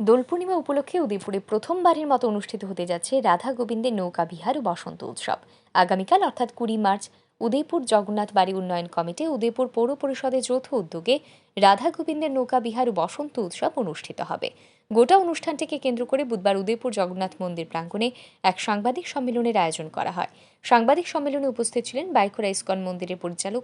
দোল পূর্ণিমা উপলক্ষে উদয়পুরে প্রথমবারের মতো অনুষ্ঠিত হতে যাচ্ছে রাধা গোবিন্দের নৌকা বিহার ও বসন্ত উৎসব। আগামীকাল, অর্থাৎ কুড়ি মার্চ উদয়পুর জগন্নাথ বাড়ি উন্নয়ন কমিটি, উদয়পুর পৌর পরিষদের যৌথ উদ্যোগে রাধা গোবিন্দের নৌকা বিহার বসন্ত উৎসব অনুষ্ঠিত হবে। গোটা অনুষ্ঠানটিকে কেন্দ্র করে বুধবার উদয়পুর জগন্নাথ মন্দির প্রাঙ্গণে এক সাংবাদিক সম্মেলনের আয়োজন করা হয়। সাংবাদিক সম্মেলনে উপস্থিত ছিলেন বাইখোরা ইস্কন মন্দিরের পরিচালক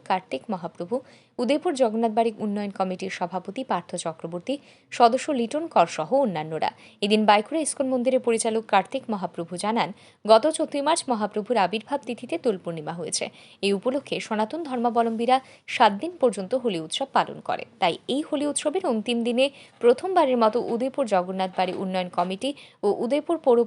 কার্তিক মহাপ্রভু, উদয়পুর জগন্নাথ বাড়ি উন্নয়ন কমিটির সভাপতি পার্থ চক্রবর্তী, সদস্য লিটন কর সহ অন্যান্যরা। এদিন বাইখোরা ইস্কন মন্দিরের পরিচালক কার্তিক মহাপ্রভু জানান, গত চৌত্রিশ মার্চ মহাপ্রভুর আবির্ভাব তিথিতে দোল পূর্ণিমা হয়েছে। এই উপলক্ষে সনাতন ধর্মাবলম্বীরা সাত দিন পর্যন্ত হোলি উৎসব পালন করে। তাই এই হোলি উৎসবের অন্তিম দিনে প্রথমবারের মতো উদয়পুর জগন্নাথ বাড়ি উন্নয়ন কমিটি ও উদয়পুর পৌর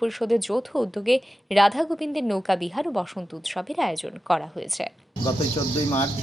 পরিষদের যৌথ উদ্যোগে রাধা গোবিন্দের নৌকা বিহার ও বসন্ত উৎসবের আয়োজন করা হয়েছে। গত চোদ্দই মার্চ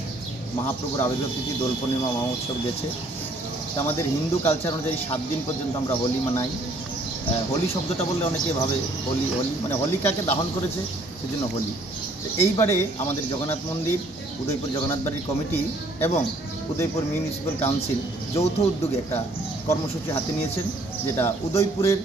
মহাপ্রভুর আবির্ভাব তিথি দোল পূর্ণিমা মহোৎসব গেছে। আমাদের হিন্দু কালচার অনুযায়ী সাত দিন পর্যন্ত আমরা হোলি মানাই। হোলি শব্দটা বললে অনেকে ভাবে হোলি হোলি মানে হোলিকাকে দাহন করেছে, সেজন্য হোলি। এইবারে আমাদের জগন্নাথ মন্দির, উদয়পুর জগন্নাথ বাড়ির কমিটি এবং উদয়পুর মিউনিসিপ্যাল কাউন্সিল যৌথ উদ্যোগে একটা কর্মসূচি হাতে নিয়েছেন, যেটা উদয়পুরের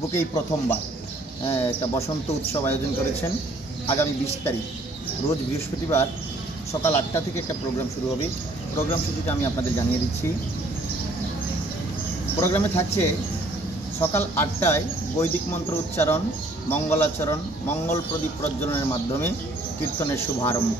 বুকেই প্রথমবার একটা বসন্ত উৎসব আয়োজন করেছেন। আগামী বিশ তারিখ, রোজ বৃহস্পতিবার সকাল আটটা থেকে একটা প্রোগ্রাম শুরু হবে। প্রোগ্রাম সূচিটা আমি আপনাদের জানিয়ে দিচ্ছি। প্রোগ্রামে থাকছে সকাল আটটায় বৈদিক মন্ত্র উচ্চারণ মঙ্গলাচরণ, মঙ্গল প্রদীপ প্রজ্বলনের মাধ্যমে কীর্তনের শুভারম্ভ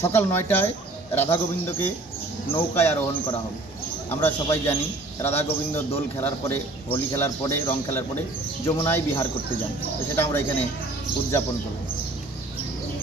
সকাল নয়টায় রাধা গোবিন্দকে নৌকায় আরোহণ করা হবে। আমরা সবাই জানি রাধা গোবিন্দ দোল খেলার পরে, হোলি খেলার পরে, রং খেলার পরে যমুনায় বিহার করতে যান। তো সেটা আমরা এখানে উদযাপন করব।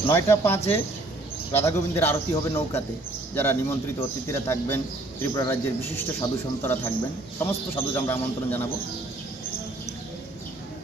নয়টা পাঁচে রাধা গোবিন্দের আরতি হবে নৌকাতে। যারা নিমন্ত্রিত অতিথিরা থাকবেন, ত্রিপুরা রাজ্যের বিশিষ্ট সাধু সন্তরা থাকবেন, সমস্ত সাধুদের আমরা আমন্ত্রণ জানাব।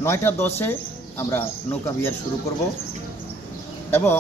নয়টা দশে আমরা নৌকা বিহার শুরু করব এবং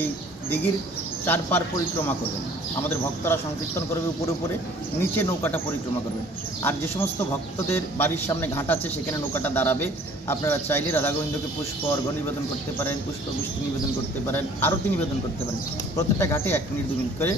এই দিঘির চার পার পরিক্রমা করবেন। আমাদের ভক্তরা সংকীর্তন করবে উপরে উপরে, নিচে নৌকাটা পরিক্রমা করবেন। আর যে সমস্ত ভক্তদের বাড়ির সামনে ঘাট আছে, সেখানে নৌকাটা দাঁড়াবে। আপনারা চাইলে রাধা গোবিন্দকে পুষ্প অর্ঘ্য নিবেদন করতে পারেন, পুষ্প পুষ্টি নিবেদন করতে পারেন, আরতি নিবেদন করতে পারেন। প্রত্যেকটা ঘাটে এক মিনিট, দু মিনিট করে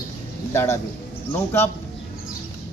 দাঁড়াবে। নৌকা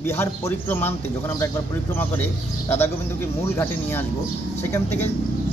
বিহার পরিক্রমান্তে যখন আমরা একবার পরিক্রমা করে রাধা গোবিন্দকে মূল ঘাটে নিয়ে আসব, সেখান থেকে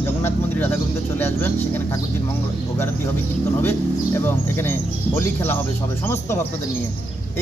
জগন্নাথ মন্দিরে রাধা গোবিন্দ চলে আসবেন। সেখানে ঠাকুরজির মঙ্গল, ভোগারতি হবে, কীর্তন হবে এবং এখানে হোলি খেলা হবে, সবে সমস্ত ভক্তদের নিয়ে।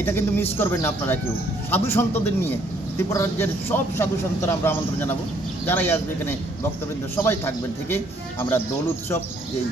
এটা কিন্তু মিস করবেন না আপনারা কেউ। সাধু সন্তদের নিয়ে ত্রিপুরা রাজ্যের সব সাধু সন্তরা আমরা আমন্ত্রণ জানাব। যারাই আসবে এখানে ভক্তবৃন্দ সবাই থাকবেন থেকে। আমরা দোল উৎসব, এই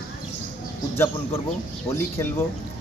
উদযাপন করব, হোলি খেলব,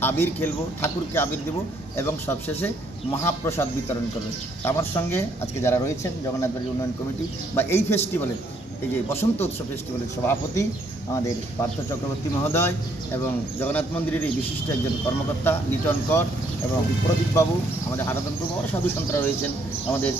আবির খেলব, ঠাকুরকে আবির দেব এবং সবশেষে মহাপ্রসাদ বিতরণ করবে। আমার সঙ্গে আজকে যারা রয়েছেন, জগন্নাথ বাড়ির উন্নয়ন কমিটি বা এই ফেস্টিভ্যালের এই যে বসন্ত উৎসব ফেস্টিভ্যালের সভাপতি আমাদের পার্থ চক্রবর্তী মহোদয় এবং জগন্নাথ মন্দিরের এই বিশিষ্ট একজন কর্মকর্তা লিটন কর এবং প্রদীপ বাবু, আমাদের আরাধন প্রভু সাধু সন্তরা রয়েছেন, আমাদের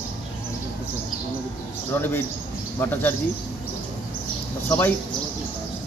রণবীর ভট্টাচার্য, সবাই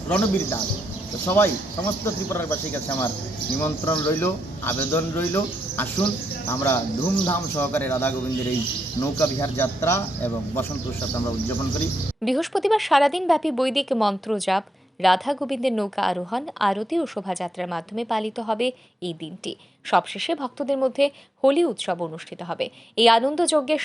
রণবীর দাস। তো সবাই, সমস্ত ত্রিপুরার বাসীর কাছে আমার নিমন্ত্রণ রইল, আবেদন রইল। আসুন, আমরা ধুমধাম সহকারে রাধা গোবিন্দের এই নৌকা বিহার যাত্রা এবং বসন্ত উৎসব আমরা উদযাপন করি। বৃহস্পতিবার সারাদিন ব্যাপী বৈদিক মন্ত্র জাপ রাধা গোবিন্দের নৌকা আরোহণ, আরতি ও শোভাযাত্রার মাধ্যমে পালিত হবে এই দিনটি। সবশেষে ভক্তদের মধ্যে হোলি উৎসব অনুষ্ঠিত হবে। এই আনন্দযজ্ঞে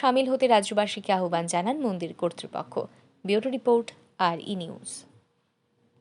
সামিল হতে রাজ্যবাসীকে আহ্বান জানান মন্দির কর্তৃপক্ষ। ব্যুরো রিপোর্ট, আর ই নিউজ।